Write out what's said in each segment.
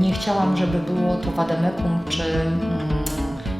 Nie chciałam, żeby było to wademekum, czy mm,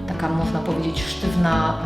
taka, można powiedzieć, sztywna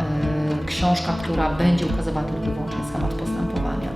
y, książka, która będzie ukazywała tylko i wyłącznie schemat postępowania.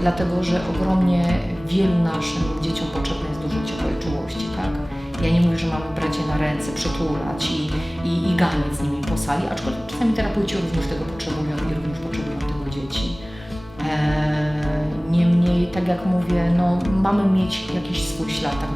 Dlatego, że ogromnie wielu naszym dzieciom potrzebne jest dużo ciepłej czułości, tak? Ja nie mówię, że mamy brać je na ręce, przytulać i, i, i ganiać z nimi po sali, aczkolwiek czasami terapeuci również tego potrzebują i również potrzebują tego dzieci. Eee, Niemniej, tak jak mówię, no, mamy mieć jakiś swój ślad tak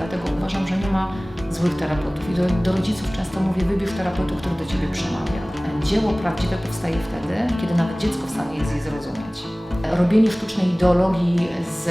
dlatego uważam, że nie ma złych terapeutów. I do, do rodziców często mówię, wybierz terapeutów, który do Ciebie przemawia. Dzieło prawdziwe powstaje wtedy, kiedy nawet dziecko w stanie jest je zrozumieć. Robienie sztucznej ideologii z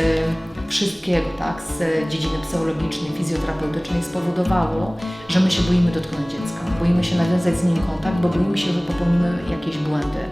wszystkiego, tak, z dziedziny psychologicznej, fizjoterapeutycznej spowodowało, że my się boimy dotknąć dziecka, boimy się nawiązać z nim kontakt, bo boimy się, że popełnimy jakieś błędy.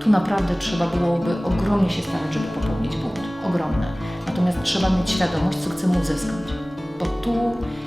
Tu naprawdę trzeba byłoby ogromnie się starać, żeby popełnić błąd. Ogromny. Natomiast trzeba mieć świadomość, co chcemy uzyskać. Bo tu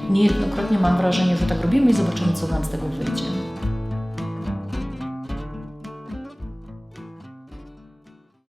niejednokrotnie mam wrażenie, że tak robimy i zobaczymy, co nam z tego wyjdzie.